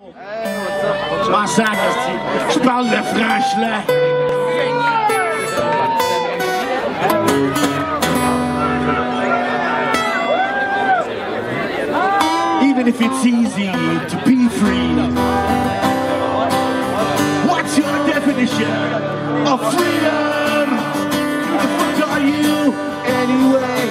De là. Even if it's easy to be free, what's your definition of free?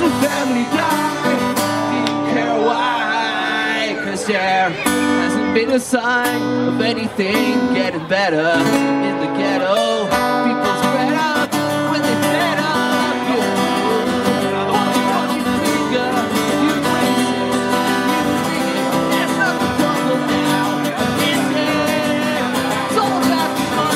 The family? Didn't care there hasn't been a sign of anything getting better in the ghetto.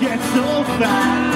get so fat.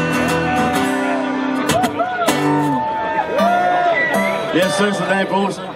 Yes, sir, the name, boys.